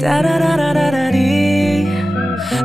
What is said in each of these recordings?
따라라라라리.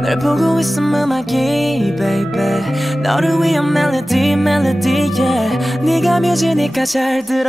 널 보고 있음 음악이 baby. 너를 위한 멜로디 멜로디 yeah. 네가 뮤지니까 잘 들어.